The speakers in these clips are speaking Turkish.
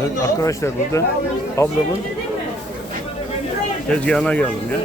Evet, arkadaşlar burada ablamın tezgahına geldim ya.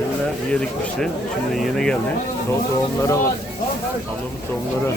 Benimle bir yere gitmişti. Şimdi yeni geldi. To tohumlara bak. Ablamın tohumları.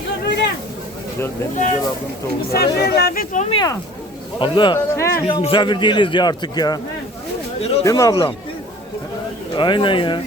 Güzel, benim güzel ablamın tohumları. Misafir rağbet olmuyor. Abla He. biz misafir değiliz ya artık ya. Değil mi ablam? Aynen ya.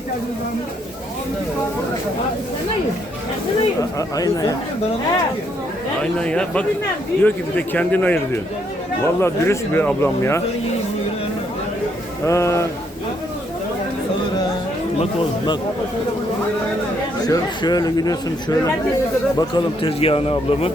Aynen ya. Aynen ya. Bak diyor ki bir de kendin ayır diyor. Vallahi dürüst bir ablam ya. Aa, bak oğlum bak. Şöyle, şöyle gidiyorsun şöyle. Bakalım tezgahına ablamın.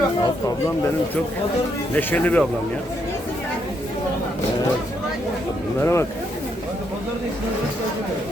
Ab- Ablam benim çok neşeli bir ablam ya. Evet. Bunlara bak.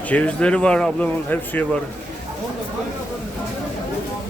Cevizleri var ablamın, hepsi var.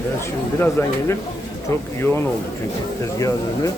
Evet şimdi birazdan gelir. Çok yoğun oldu çünkü tezgah önü.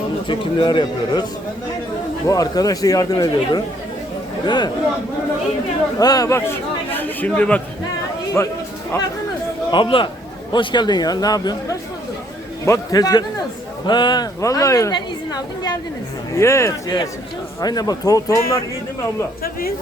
Şimdi çekimler yapıyoruz. Bu arkadaş da yardım ediyordu. Değil mi? Ha bak şimdi bak. Bak abla hoş geldin ya. Ne yapıyorsun? Bak tezgah. Ha vallahi. Annemden izin aldın geldiniz. Yes, yes. Aynen bak to- tohumlar iyi değil mi abla? Tabii.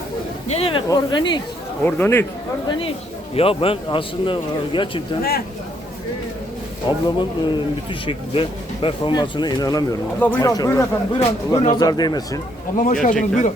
Ne demek organik? Organik. Organik. Ya ben aslında e, gerçekten He. ablamın e, bütün şekilde performansına inanamıyorum. Abla buyurun, Maşallah. buyurun efendim, buyurun. Allah Buyurun nazar abla. değmesin. Ablam hoş geldiniz, Gerçekten. buyurun.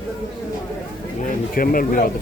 E, mükemmel bir adım.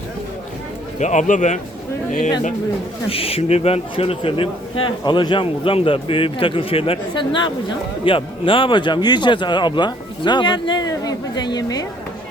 Ya abla ben, Buyurun e, efendim, ben- buyurun. Heh. şimdi ben şöyle söyleyeyim. He. Alacağım buradan da bir, bir takım şeyler. Sen ne yapacaksın? Ya ne yapacağım? Yiyeceğiz abla. Ne yer nerede yapacaksın yemeği?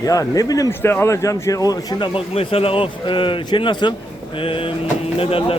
Ya ne bileyim işte alacağım şey o şimdi bak mesela o e, şey nasıl E, ne derler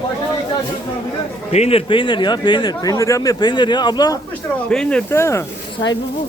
peynir peynir ya peynir peynir yapmıyor peynir ya abla peynir de Sahibi bu.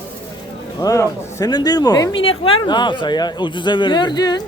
ha, senin değil mi o? Benim inek var Ne mı? yapsa ya ucuza verir. Gördün.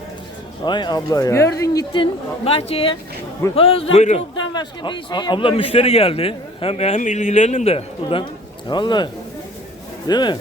Ay abla ya. Gördün gittin bahçeye. Bu- Hozdan buyurun. tavuktan başka bir şey A- abla Böyle müşteri geldi. Hem hem ilgilenin de buradan. Vallahi. Değil mi?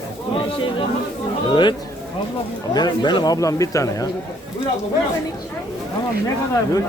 Evet. Benim, benim ablam bir tane ya. Tamam ne kadar Diyor ki,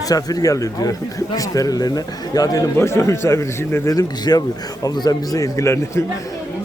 misafir geldi diyor müşterilerine. Ya dedim boş ver misafiri şimdi dedim ki şey yapıyor. Abla sen bize ilgilen dedim.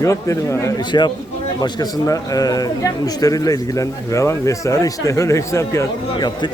Yok dedim ha, şey yap başkasına e, müşteriyle ilgilen falan vesaire işte öyle hesap ya- yaptık.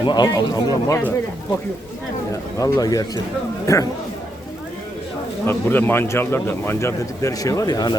Ama ab, ab, ablam var da. Ya, vallahi gerçek. Bak burada mancarlar da mancar dedikleri şey var ya hani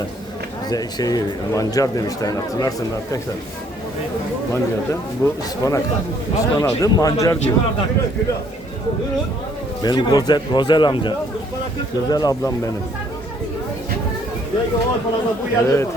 bize şey mancar demişler hatırlarsın arkadaşlar. Mancarda bu ıspanak. Ispanak da mancar diyor. Benim Gozel, Gozel amca. Güzel ablam benim. Evet.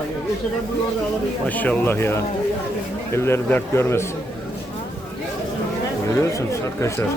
Maşallah ya. Elleri dert görmesin. Görüyorsunuz arkadaşlar.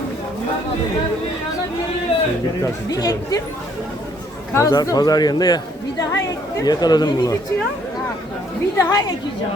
Sevgili Bir takipçilerim. ektim. Pazar, Kazdım. pazar yerinde ya. Bir daha ektim. Yakaladım yeni bunu. bitiyor. Bir daha ekeceğim.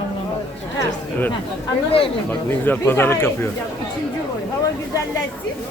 Ha. Evet. Anladın mı? Bak ne güzel Bir pazarlık daha yapıyor. ekeceğim. Üçüncü boy. Hava güzelleşsin.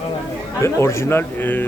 Ve orijinal e,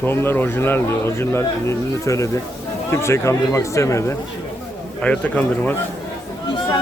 tohumlar orijinal diyor. Orijinalini söyledi. Kimseyi kandırmak istemedi. Hayatta kandırmaz.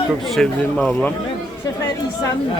Çok sevdiğim ablam. Sefer İsa'nın.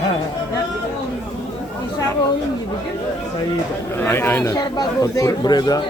İsa oğlum gibi değil mi? Ay, aynen. Bak bur- buraya da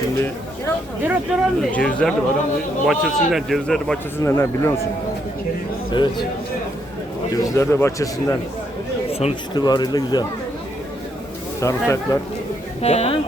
şimdi cevizler de var ama bahçesinden, cevizler de bahçesinden ha biliyor musun? Evet. Cevizler de bahçesinden. Sonuç itibariyle güzel. Sarımsaklar. He.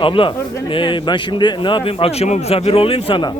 Abla, e, ben şimdi ne yapayım? Akşama misafir olayım sana.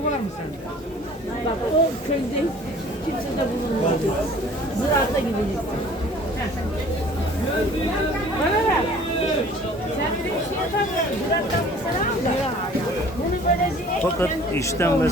Bak o köyde kimse de bulunmaz. Ziraata gideceksin. Bana bak. Sen bir şey yapamıyorsun. Ziraattan mesela al da. Bunu böylece ek. Fakat işten ve e,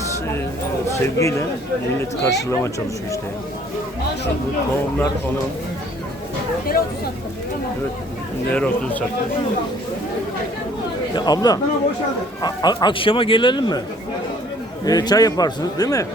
sevgiyle milleti karşılama çalışıyor işte. Bu tohumlar onun Dereotu sattım. evet nerotu sattı. Ya abla akşama gelelim mi? E, çay yaparsınız değil mi?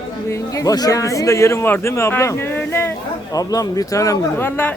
Başımın yani. üstünde yerim var değil mi ablam? Aynen öyle. Ablam bir tanem benim. Valla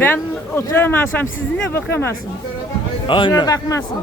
ben oturamazsam sizinle bakamazsın. Kusura Aynen. bakmazsın.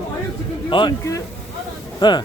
Ay- Çünkü He.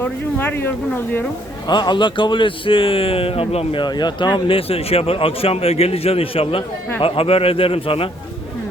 orucum var, yorgun oluyorum. Ha, Allah kabul etsin ablam ya. Ya tamam neyse şey yapar. Akşam e, geleceğiz inşallah. Ha- haber ederim sana.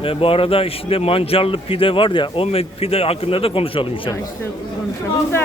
E, bu arada işte mancarlı pide var ya o me- pide hakkında da konuşalım inşallah. İşte konuşalım da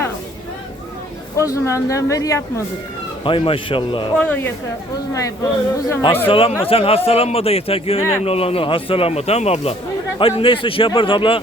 o zamandan beri yapmadık. Hay maşallah. O yaka, o zaman yapalım. Bu zaman Hastalanma sen hastalanma da yeter ki önemli olan o hastalanma tamam mı abla? Hadi neyse şey yaparız abla.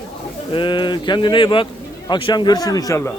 Ee, kendine iyi bak. Akşam görüşürüz inşallah.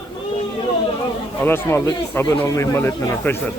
Allah'a ısmarladık. Abone olmayı ihmal etmeyin arkadaşlar.